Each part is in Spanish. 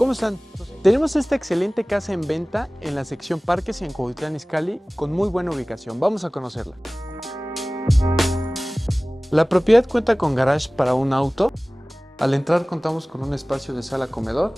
¿Cómo están? Tenemos esta excelente casa en venta en la sección Parques en Cuautitlán Izcalli con muy buena ubicación. Vamos a conocerla. La propiedad cuenta con garage para un auto. Al entrar contamos con un espacio de sala comedor.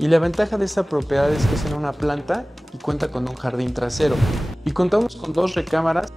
Y la ventaja de esta propiedad es que es en una planta y cuenta con un jardín trasero. Y contamos con dos recámaras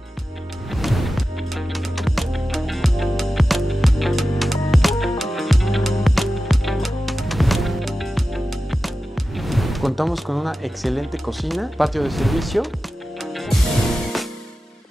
Contamos con una excelente cocina, patio de servicio.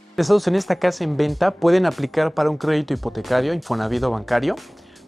Interesados en esta casa en venta pueden aplicar para un crédito hipotecario, Infonavit o bancario.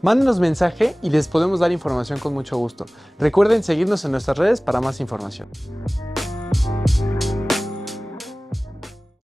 Mándenos mensaje y les podemos dar información con mucho gusto. Recuerden seguirnos en nuestras redes para más información.